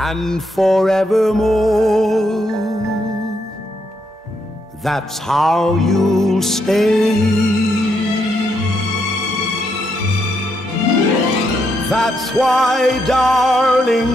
And forevermore, that's how you'll stay. That's why, darling,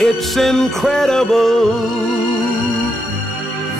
it's incredible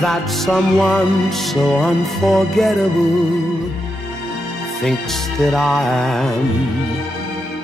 that someone so unforgettable thinks that I am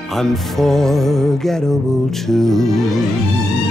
unforgettable too.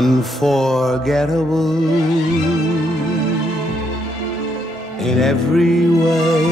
Unforgettable in every way.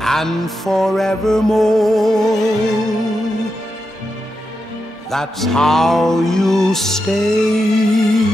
And forevermore, that's how you stay.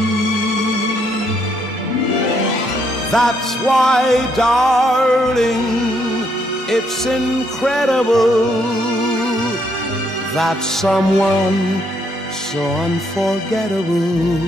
That's why, darling, it's incredible that someone so unforgettable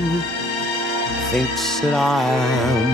thinks that I am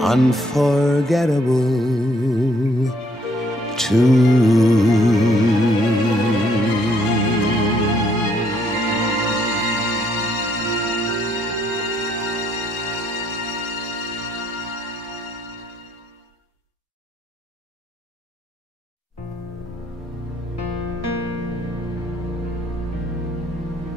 unforgettable too.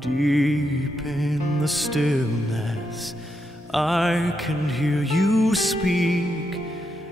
Deep in the stillness, I can hear you speak.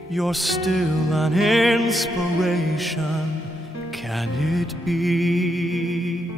You're still an inspiration. Can it be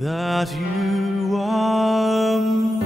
that you are mine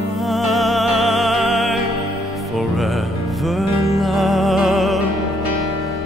forever, love,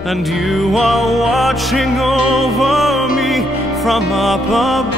and you are watching over me from up above.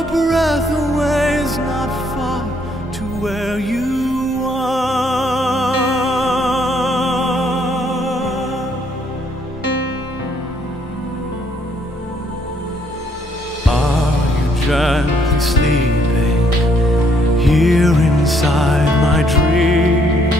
A breath away is not far to where you are. Are you gently sleeping here inside my dream.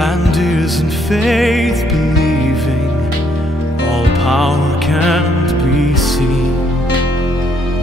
And isn't faith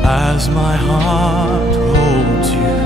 as my heart holds you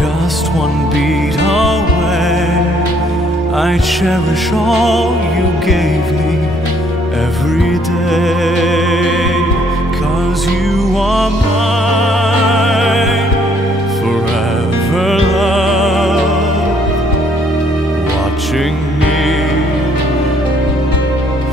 just one beat away? I cherish all you gave me every day. Cause you are mine forever, love. Watching me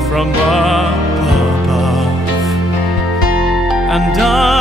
from above. And I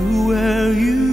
where you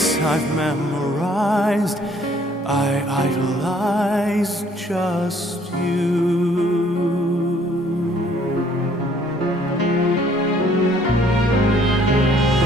face I've memorized. I idolize just you.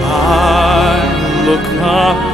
I look up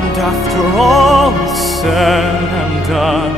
and after all is said and done,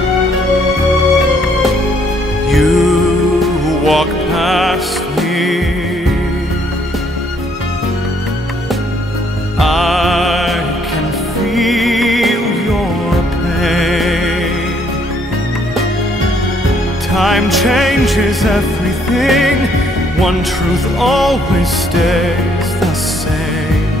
One truth always stays the same.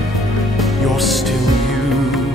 You're still you.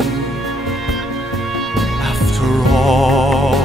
After all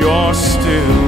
you're still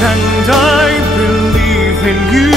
And I believe in you,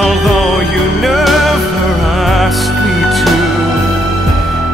although you never asked me to.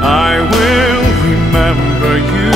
I will remember you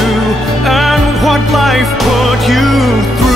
and what life put you through.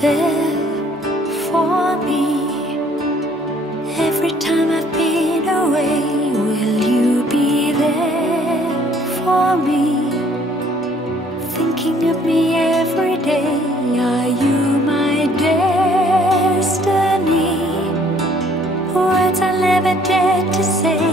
there for me every time I've been away. Will you be there for me? Thinking of me every day. Are you my destiny? Words I never dared to say.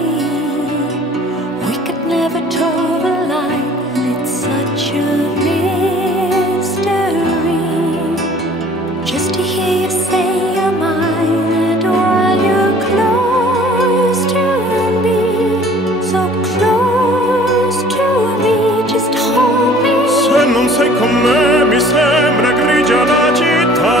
sei Come mi sembra grigia la città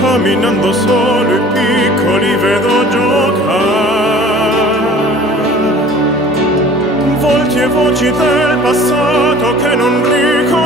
camminando solo i piccoli vedo giocare volti e voci del passato che non ricordo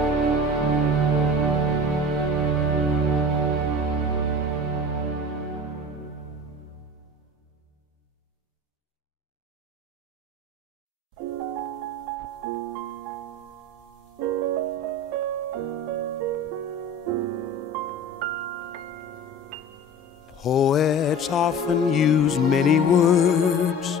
often use many words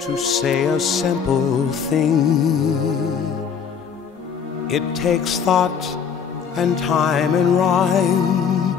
to say a simple thing. It takes thought and time and rhyme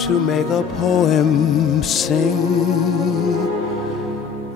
to make a poem sing.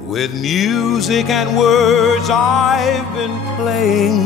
With music and words I've been playing.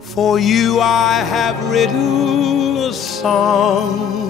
For you I have written a song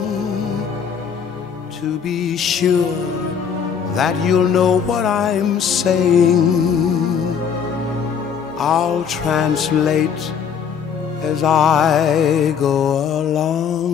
to be sure that you'll know what I'm saying. I'll translate as I go along.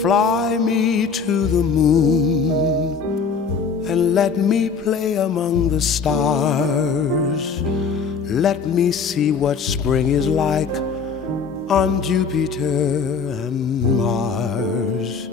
Fly me to the moon and let me play among the stars. Let me see what spring is like on Jupiter and Mars.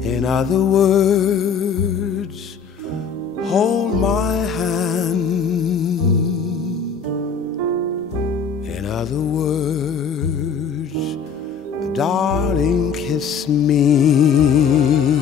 In other words, hold my hand. In other words, darling, kiss me.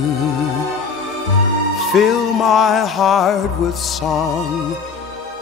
Fill my heart with song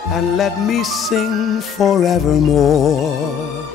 and let me sing forevermore.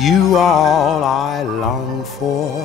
You are all I long for,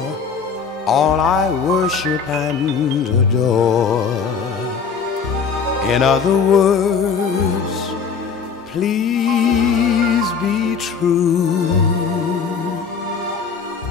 all I worship and adore. In other words, please be true.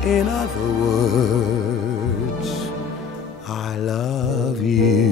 In other words, I love you.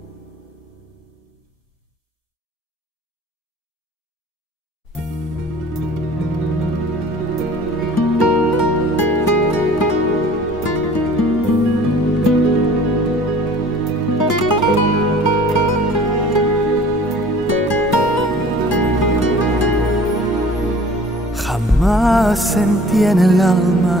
En el alma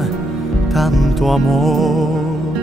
tanto amor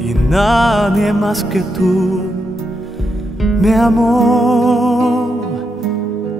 y nadie más que tú me amó.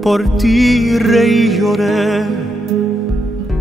Por ti reí y lloré,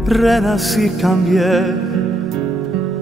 renací, cambié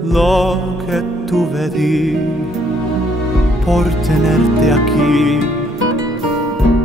lo que tuve di por tenerte aquí.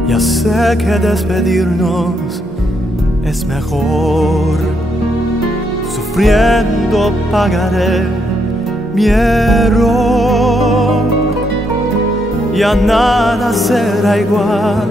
Ya sé que despedirnos es mejor. Sufriendo pagaré mi error. Ya nada será igual,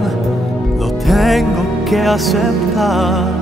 lo tengo que aceptar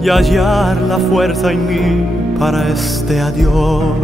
y hallar la fuerza en mí para este adiós.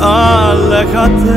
Aléjate,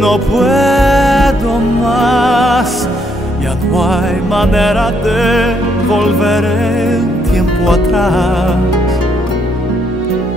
no puedo más. Ya no hay manera de volver el tiempo atrás.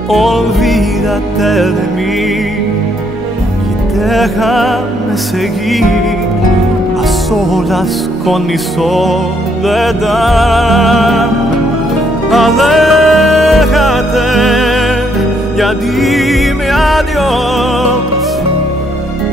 Olvídate de mí y déjame seguir a solas con mi soledad. Aléjate, ya dime adiós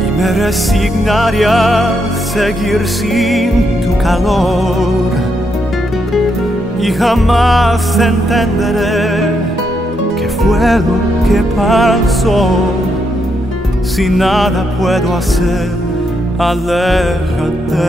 y me resignaría a seguir sin tu calor y jamás entenderé qué fue lo que pasó. Si nada puedo hacer aléjate.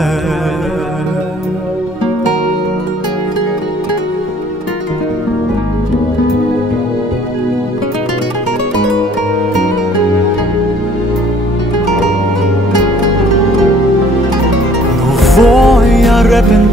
No voy a arrepentirme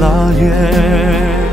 del ayer.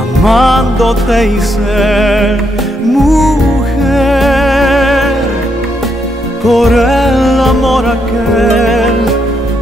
Amándote hice mujer por el amor aquel,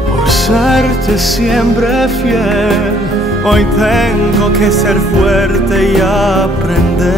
por serte siempre fiel. Hoy tengo que ser fuerte y aprender.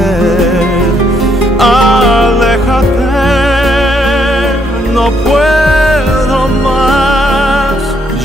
Aléjate, no puedo.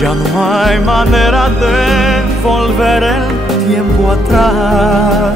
Ya no hay manera de volver el tiempo atrás.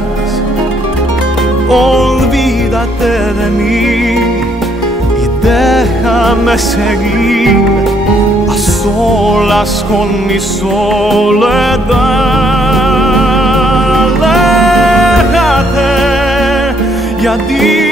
Olvídate de mí y déjame seguir a solas con mi soledad. Aléjate, dime adiós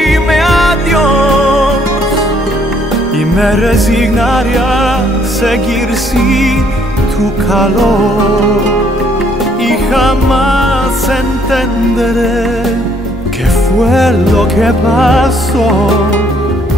me resignaré a seguir sin tu calor y jamás entenderé qué fue lo que pasó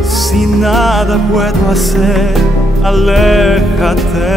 si nada puedo hacer. Aléjate,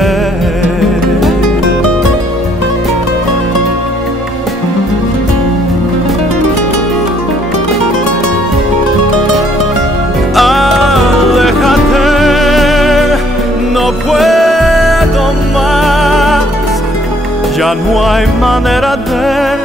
ya no hay manera de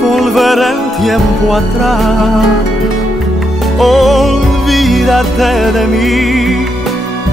volver el tiempo atrás. Olvídate de mí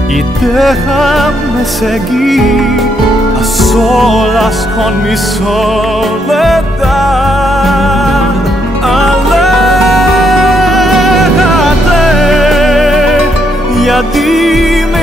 y déjame seguir a solas con mi soledad. Aléjate, ya dime adiós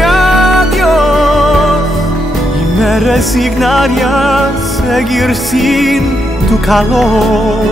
me resignaré a seguir sin tu calor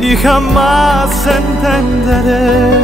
y jamás entenderé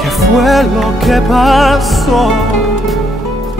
qué fue lo que pasó.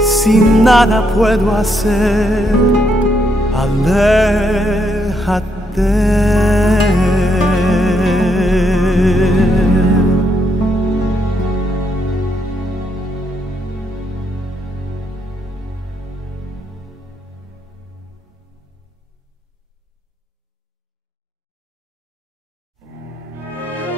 Si nada puedo hacer, aléjate.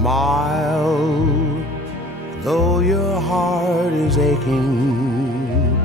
Smile, though your heart is aching.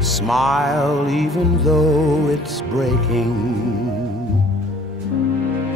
Smile, even though it's breaking.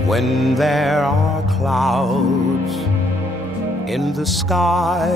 When there are clouds in the sky,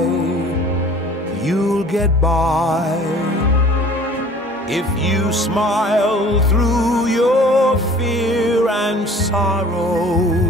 you'll get by. If you smile through your fear and sorrow.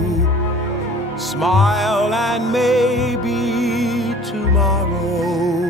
Smile and maybe tomorrow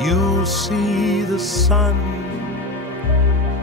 you'll see the sun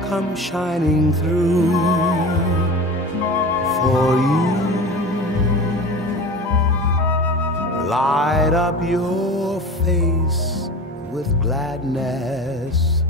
come shining through for you. Light up your face with gladness,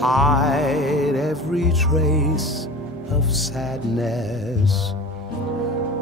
hide every trace of sadness.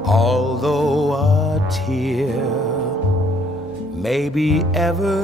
Although a tear may be ever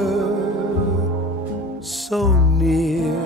so near,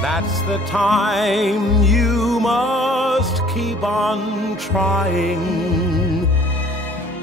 that's the time you must keep on trying.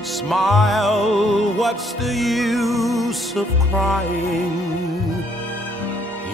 Smile, what's the use of crying?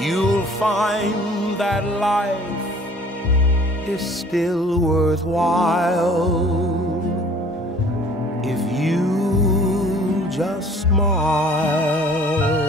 You'll find that life is still worthwhile if you just smile.